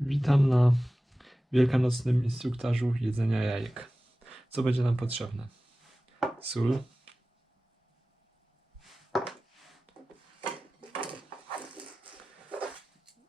Witam na wielkanocnym instruktażu jedzenia jajek. Co będzie nam potrzebne? Sól.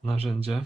Narzędzie,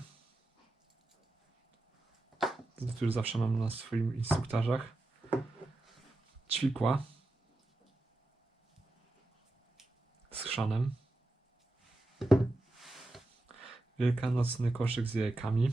które zawsze mam na swoim instruktażach. Ćwikła z chrzanem. Wielkanocny koszyk z jajkami.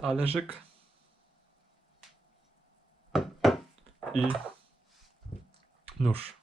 Talerzyk. I nóż.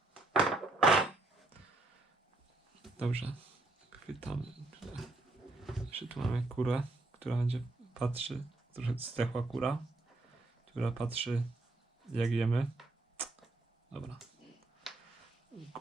Dobrze. Chwytamy. Jeszcze tu mamy kurę, która będzie patrzy. Trochę zdechła kura, która patrzy jak jemy. Dobra.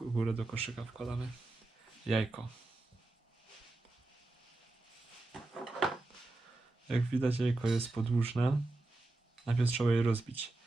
Górę do koszyka wkładamy. Jajko. Jak widać, jajko jest podłużne. Najpierw trzeba je rozbić.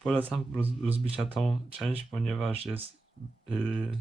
Polecam roz, rozbicia tą część, ponieważ jest yy,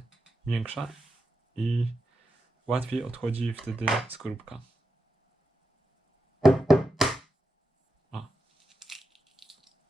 i łatwiej odchodzi wtedy skorupka. O.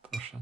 Proszę.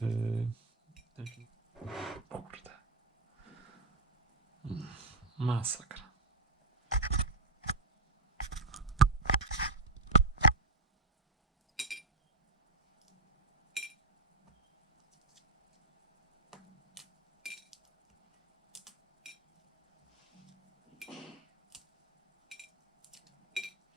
Yy, kurde. Mm,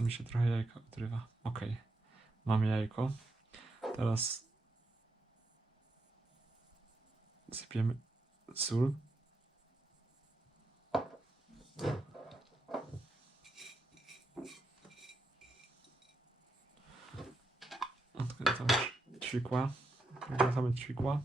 Masakra. Czasami się trochę jajka odrywa. Ok. Mam jajko. Teraz sypiemy sól. Odkręcamy ćwikła. Odkręcamy ćwikła.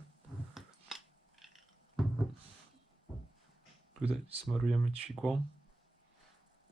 Tutaj smarujemy ćwikło.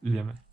I jemy.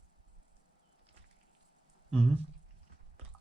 Mhm.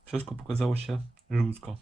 Wszystko pokazało się żółtko.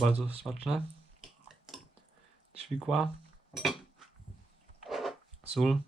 Bardzo smaczne. Ćwikła. Sól.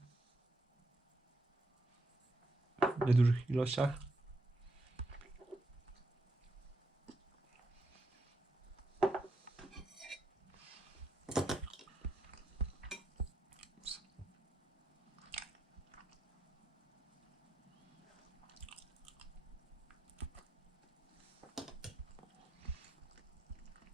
W niedużych ilościach.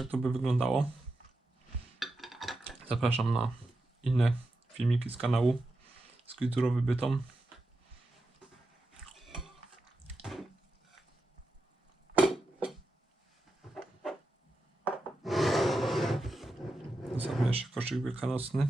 Tak to by wyglądało. Zapraszam na inne filmiki z kanału Skryturowy Bytom. Zostawmy jeszcze koszyk wielkanocny.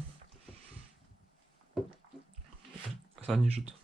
Ostatni rzut.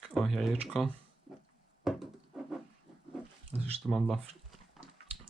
Tak, o, jajeczko. Zresztą mam dla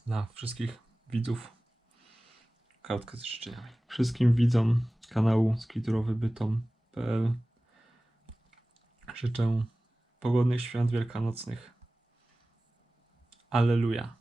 dla wszystkich widzów kartkę z życzeniami. Wszystkim widzom kanału skiturowybytom.pl życzę pogodnych świąt wielkanocnych. Alleluja.